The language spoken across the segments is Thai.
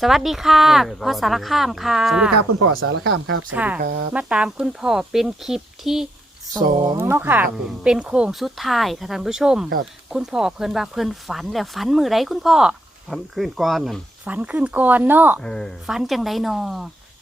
สวัสดีค่ะเออพ่อสวัสดีสารคามค่ะสวัสดีครับคุณพ่อสารคามครับสวัสค่ะดีครับ มาตามคุณพ่อเป็นคลิปที่สสอองงเนาะค่ะ ครับผม เป็นโค้งสุดท้ายค่ะท่านผู้ชม ครับคุณพ่อเพิ่นว่าเพิ่นฝันแล้วฝันมือไรคุณพ่อ พันขึ้นก้อนนั่นฝันขึ้นก่อนเนาะเออฝันจังไดนอ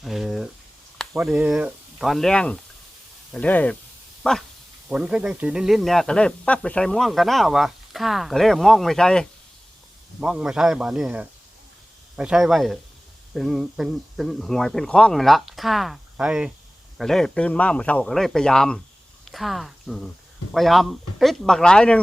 เออพอดีตอนเลี้ยงก็เลยปะผลขึ้นจังสีลิ้นๆเนี่ยก็เลยปั๊บไปใส่ม่วงกันหน้าวะค่ะ ก็เลยม่องไม่ใช่ม่องไม่ใช่บาดนี้ ไปใช่ไว้ เป็นเป็นเป็นหวยเป็นคล้องนั่นละค่ะ ใช่ก็เลยตื่นมาเมื่อเช้าก็เลยไปยาม ค่ะ อืมพยายามติดบักหลายหนึ่ง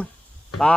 ตา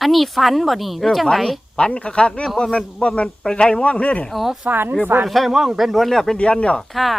อันนี้ฝันบ่นี่หเอรืออจังฝัไดนฝันคักๆนี่อ๋อ บ่แมันบ่แมันไปใส่ม่วงนี่เนี่ยอ๋อฝันคือฝับ่นใส่ม่วงเป็นเดือนแล้วเป็นเดือนเนี่ยค่ะ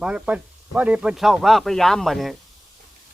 มาไปพอดีเป็นเช่าว่าไปยามมาเนี่ย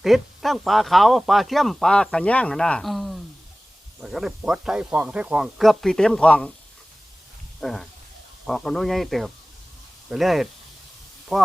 ติดทั้งปลาเขาวปลาเทียมปลากระแยงนะอืมมันก็ได้ปลดใส่ของใส่ของเกือบปีเต็มของ เออของก็นู้นไงเติบก็เลยพ่อ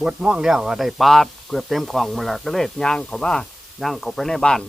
บดม่วงแล้วก็ได้ปลาเกือบเต็มของหมดแล้วก็เลยย่างเขาว่าย่างเขาไปในบ้าน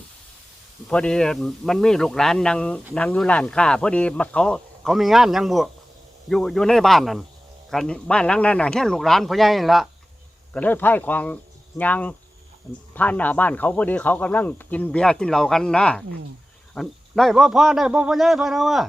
พอดีมันมีลูกหลานนางนางอยู่ร้านค้าพอดีมาเขา เขามีงานหยังบุอยู่อยู่ในบ้านนั่นกันนี้บ้านหลังนั้นน่ะเฮียนลูกหลานพ่อใหญ่นั่นละก็เลยพายของยางผ่านหน้าบ้านเขาพอดีเขากำลังกินเบียร์กินเหล้ากันนะอืมอันได้บ่พอได้บ่พ่อใหญ่พอนะว่า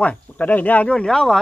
ว้ยก็ได้เนี่ยอยู่เดียวว่ะ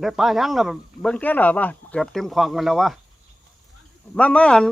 ได้ปลาหยังแล้วเบิ่งเจ้าแล้วว่าเกือบเต็มของมันแล้ววะมามาอัน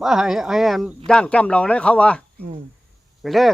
มาให้ให้อันย่างจำเราเลยเขาว่าอืมไปเลย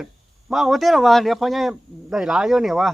มาเอาที่ละว่าเดี๋ยวพ่อใหญ่ได้หลายอยู่นี่ว่า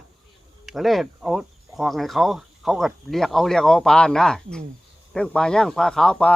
ก็เลยเอาของให้เขา เขาก็เรียกเอาเรียกเอาปลานะอืมเรื่องปลาย่างปลาขาวปลา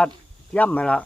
เทียมมาละ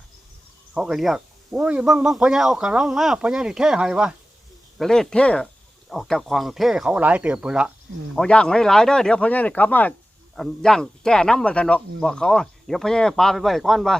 เขาก็เรียกโอ้ยเบิ่งเบิ่งพ่อใหญ่เอากระรองมาพ่อใหญ่ได้เทให้วะก็เลยเท ออกจากของเทเขาหลายเติบพุ่นละอืมเอาย่างไว้หลายเด้อเดี๋ยวพ่อใหญ่ได้กลับมาอันย่างแก้น้ำมาสนอกอืมบอกเขา เดี๋ยวพ่อใหญ่ปลาไปไว้ก่อนวะ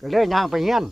ก็เลยย่างไปเฮียน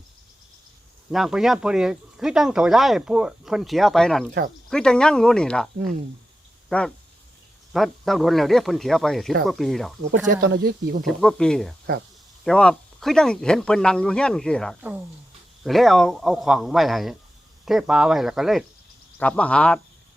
ย่างไปเฮียนพอดีคือจังโถย้ายผู้เพิ่นเสียไปนั่นครับคือจังยังอยู่นี่ล่ะอืมก็ถ้าถ้าโดนแล้วเด้เพิ่นเสียไปสิบครับกว่าปีแล้วโอ้เพิ่นเสียตอนอายุกี่คุณสิพ่บอกว่าปีครับ แต่ว่าคือจังเห็นเพิ่นนั่งอยู่เฮียนสิล่ะโอ้ก็เลยเอาเอาของไว้ให้เทปลาไว้แล้วก็เลยกลับมาหา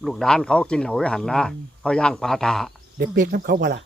ลูกดานเขากินเหล้าไว้หันนะอืมเขาย่างปลาถาเด็กเปียกน้ำเขาบ่ล่ะ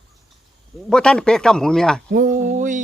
บ่ท่านเปกทำหูเมียโอ้ย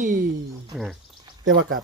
เออแต่ว่ากับ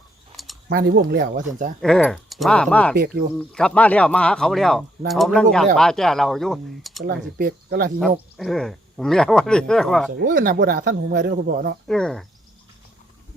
มาในวงแล้วว่าซั่นจ้ะเออ มามาเปียกอยู่กลับมาแล้วมาหาเขาแล้วนั่งเขานั่งย่างแล้วปลาแจ้เราอยู่อืมกำลังสิเปียกกำลังสิยกเออหูเมียว่าเรียกว่าโอ้ยน่าบ่น่าท่านหูเมื่อยเด้อคุณพ่อเนาะเออ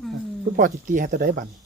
อืมคุณพ่อจิตตีให้ตัวใดบัดนี้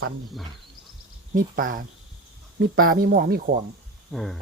ฟันนี่มีปลามีปลามีหม้องมีของเออ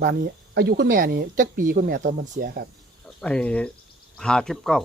บ้านนี้อายุคุณแม่นี่จักปีคุณแม่ตอนมันเสียครับไอ้หาทิพเก้า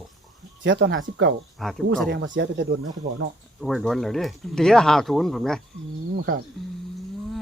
เสียตอนหาสิบเก้าหาทิพอู้แสเก้าดงว่าเสียไปแต่โดนเนาะคุณพ่อเนาะโอ้ยโดนเลยดิเสียหาศูนย์ผมไงอืมครับอื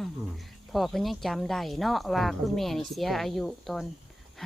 มอืม พ่อเพิ่นยังจำได้เนาะว่าอืม คุณแม่นี่เสียอายุตอน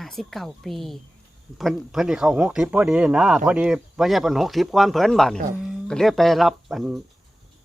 59ปีเพิ่นเพิ่นที่เขาหกทิพพอดีนะพอดีพ่อใหญ่เป็นหกทิพกวนเพิ่นบ้านนี่ครับก็เลยไปรับอัน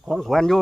ของขวัญอยู่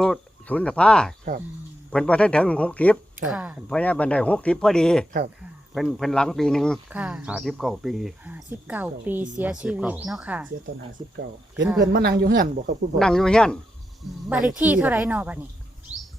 ศูนย์สภาครับ อืม เพิ่นพอทันถึงหกทิพครับค่ะพ่อใหญ่บันไดหกทิพพอดีครับ เพิ่นเพิ่นหลังปีหนึ่งค่ะหาทิพเก้าปี59ปีเสียชีวิตเนาะค่ะ เสียตอนหาสิบเก้าเห็นเพื่อนมานั่งอยู่เฮือนบอกครับคุณพ่อนั่งอยู่เฮียนบ้านเลขที่เท่าไหรเนาะบัดนี้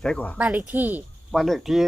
ใช่กว่าบ้านเลขที่บ้านเลขที่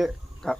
ก็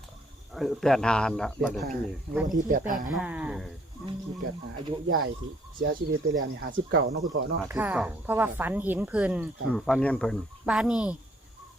แปดหานนะแปบ้านดเลขหาที่วันที่แปดหาเนาะเออ อืมที่แปดหาอายุย่ายที่เสียชีวิตไปแล้วนี่หาสิบเก้าเนาะคุณพ่อเนาะหาทิพค่ะเก้าเพราะว่าฝันเห็นเพิ่นครับอืมปันเนียนเพิ่นบ้านนี้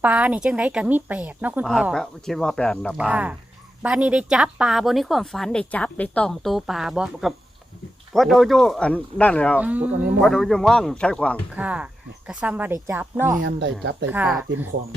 ปลานี่จังไดกันมีแปดเนาะคุณปพ่ลาอแปะคิดว่าแปดนะปลาค่ะ บ้านนี้ได้จับปลาบ่ในความฝันได้จับได้ต้องโตปลาบ่ ก็พอเราอยู่อันนั่นแล้วอืมพุทธอันนี้พมอองเราอยู่ว่างใช้ขวางค่ะกระซ้ำว่าได้จับเนาะแม่นได้จับได้ปลาค่ะ เต็มของ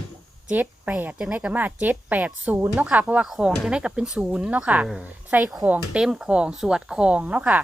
เจ็ดแปดจังไดก็มาเจ็ดแปดศูนย์เนาะค่ะ เพราะว่าของจังไดก็เป็นศูนย์เนาะค่ะ เออใส่ของเต็มของสวดของเนาะค่ะ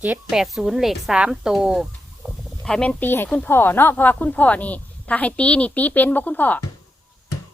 เจ็ดแปดศูนย์เลขสามโตวไทยแมนตีให้คุณพ่อเนาะเพราะว่าคุณพ่อนี่ ถ้าให้ตีนี่ตีเป็นบ่คุณพ่อ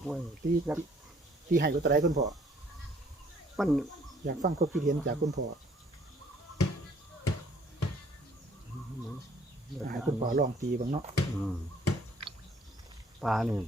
โอ้ยที่ที่ให้ก็ตะไรคุณพ่อมันอยากฟังความคิดเห็นจากคุณพ่อให้คุณพ่อลองตีบ้างเนาะอืมปลานี่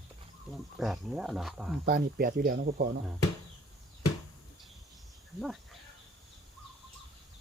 แปดเนี้ยนะปลาปลานี่แปดอยู่แล้วเนาะคุณพ่อเนาะ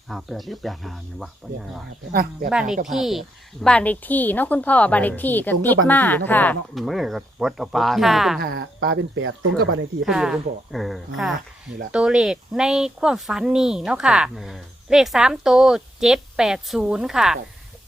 หาแปดที่แปดหานี่วะปัญแปดญาหาว่าแปดอะแปดหบ้านเลขกับที่ห้าบ้านเลขที่เนาะคุณพ่อบ้านเลขที่ก็ตรงติกับดบ้านเลขมากที่เนาะค่ะเนาะเมื่อก็ปลดเอาปลาแม่ค่ะเป็นหาปลาเป็นแปดตรงกับบ้านเลขที่พอดีเลยคุณพ่อเออค่ะ อ่านี่แหละตัวเลขในความฝันนี่เนาะค่ะ เออเลขสามตัวเจ็ดแปดศูนย์ค่ะครับ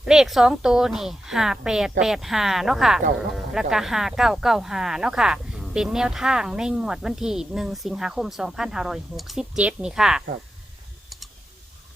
เลขสองตัวนี่ห้าแปดแปดห้าเนาะค่ะ เก้าเนาะแล้วก็ห้าเก้าเก้าห้าเนาะค่ะ เป็นแนวทางในงวดวันที่หนึ่งสิงหาคมสองพันห้าร้อยหกสิบเจ็ดนี่ค่ะ ครับ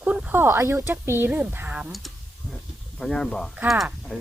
คุณพ่ออายุจักปีลืมถามเพราะงั้นบอกค่ะไอ้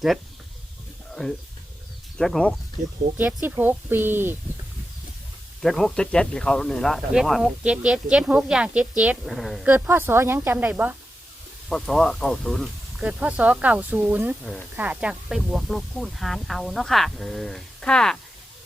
เจ็ดไอ้เจ็ดหกเจ็ดหกเจ็ดสิบหกปีเจ็ดหกเจ็ดเจ็ดที่เขานี่ละเจ็ดหกเจ็ดเจ็ดเจ็ดหกอย่างเจ็ดเจ็ดเออเกิดพ่อสอยังจำได้บ่พศเก้าศูนย์เกิดพ่อสอเก่าศูนย์เออค่ะจากไปบวกลบคูณหารเอาเนาะค่ะเออค่ะ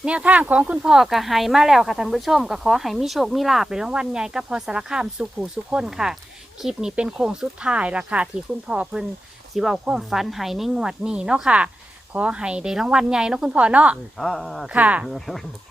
แนวทางของคุณพ่อก็ให้มาแล้วค่ะท่านผู้ชมก็ขอให้มีโชคมีลาภในรางวัลใหญ่กับพอสารคามสุขหูสุขคนค่ะ คลิปนี้เป็นโค้งสุดท้ายละค่ะที่คุณพ่อเพิ่นสิเว้าความฝันให้ในงวดนี้เนาะค่ะ ขอให้ได้รางวัลใหญ่เนาะคุณพ่อเนาะอ่าค่ะ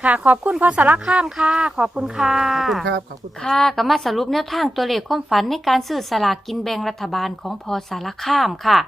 ค่ะ ขอบคุณพ่อสารคามค่ะ ขอบคุณค่ะ ขอบคุณครับ ขอบคุณรับค่ะก็มาสรุปแนวทางตัวเลขความฝันในการซื้อสลากกินแบ่งรัฐบาลของพอสารคามค่ะ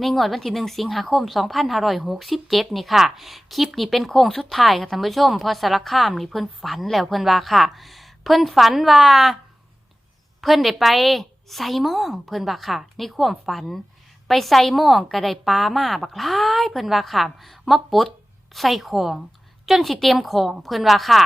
ในงวดวันที่หนึ่งสิงหาคม 2567 นี่ค่ะ คลิปนี้เป็นโค้งสุดท้ายค่ะท่านผู้ชม พอสารคามนี่เพิ่นฝันแล้วเพิ่นว่าค่ะ เพิ่นฝันว่า เพิ่นได้ไปใส่หม่อง เพิ่นว่าค่ะ ในความฝัน ไปใส่หม่องก็ได้ปลามาบักหลายเพิ่นว่าค่ะมาปลดใส่ของ จนสิเต็มของเพิ่นว่าค่ะ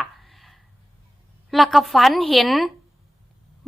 แล้วก็ฝันเห็น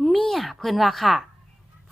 เมียเพิ่นว่าค่ะ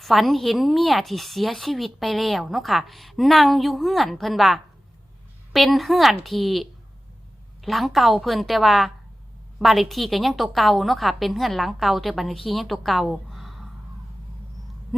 ฝันเห็นเมียที่เสียชีวิตไปแล้วเนาะค่ะนั่งอยู่เฮือนเพิ่นว่า เป็นเฮือนที่หลังเก่าเพิ่นแต่ว่าบ้านเลขที่ก็ยังตัวเก่าเนาะค่ะ เป็นเฮือนหลังเก่าแต่บ้านเลขที่ยังตัวเก่า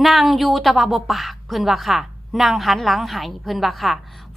นั่งอยู่แต่ว่าบ่ปากเพิ่นว่าค่ะนั่งหันหลังให้เพิ่นว่าค่ะ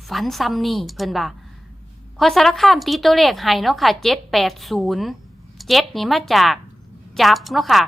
ฝันซ้ำนี่เพิ่นว่าพอสารคามตีตัวเลขให้เนาะค่ะเจ็ดแปดศูนย์เจ็ดนี่มาจากจับเนาะค่ะ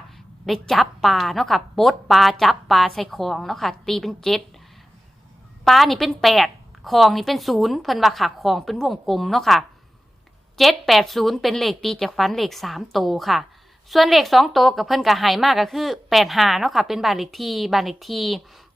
ได้จับปลาเนาะค่ะปดปลาจับปลาใส่ของเนาะค่ะ ตีเป็นเจ็ดปลานี่เป็นแปดของนี่เป็นศูนย์เพิ่นว่าค่ะของเป็นวงกลมเนาะค่ะเจ็ดแปดศูนย์เป็นเลขตีจากฟันเลขสามโตวค่ะ ส่วนเลขสองโตวกับเพิ่นก็หายมากก็คือแปดหาเนาะค่ะ เป็นบ้านเลขที่บ้านเลขที่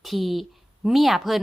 ที่เมียเพิ่น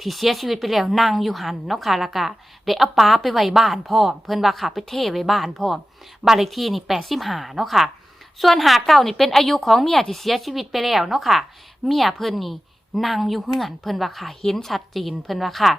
ที่เสียชีวิตไปแล้วนั่งอยู่หันเนาะค่ะแล้วก็ได้เอาปลาไปไว้บ้านพ่อเพิ่นว่าค่ะไปเทไว้บ้านพ่อบ้านเลขที่นี่แปดสิบหาเนาะค่ะ ส่วนหาเก่านี่เป็นอายุของเมียที่เสียชีวิตไปแล้วเนาะค่ะ เมียเพิ่นนี่นั่งอยู่เฮือนเพิ่นว่าค่ะเห็นชัดเจนเพิ่นว่าค่ะ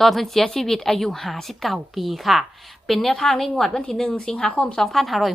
ตอนเพิ่นเสียชีวิตอายุ59ปีค่ะ เป็นแนวทางในงวดวันที่หนึ่งสิงหาคม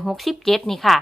2567 นี่ค่ะ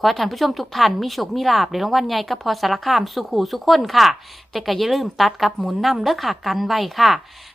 ขอท่านผู้ชมทุกท่านมีโชคมีลาภในรางวัลใหญ่กับพอสารคามสุขหูสุขคนค่ะ แต่ก็อย่าลืมตัดกับหมุนนำเด้อค่ะกันไว้ค่ะ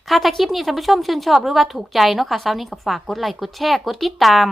ค่ะถ้าคลิปนี้ท่านผู้ชมชื่นชอบหรือว่าถูกใจเนาะค่ะสานี้ก็ฝากกดไลค์กดแชร์กดติดตาม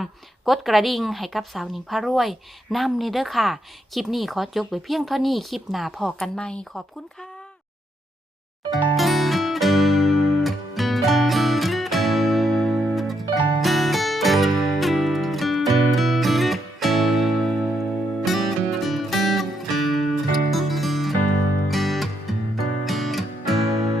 กดกระดิ่งให้กับสาวหนิงพารวยนำนี่เด้อค่ะ คลิปนี้ขอจบไว้เพียงเท่านี้คลิปหน้าพอกันไหมขอบคุณค่ะ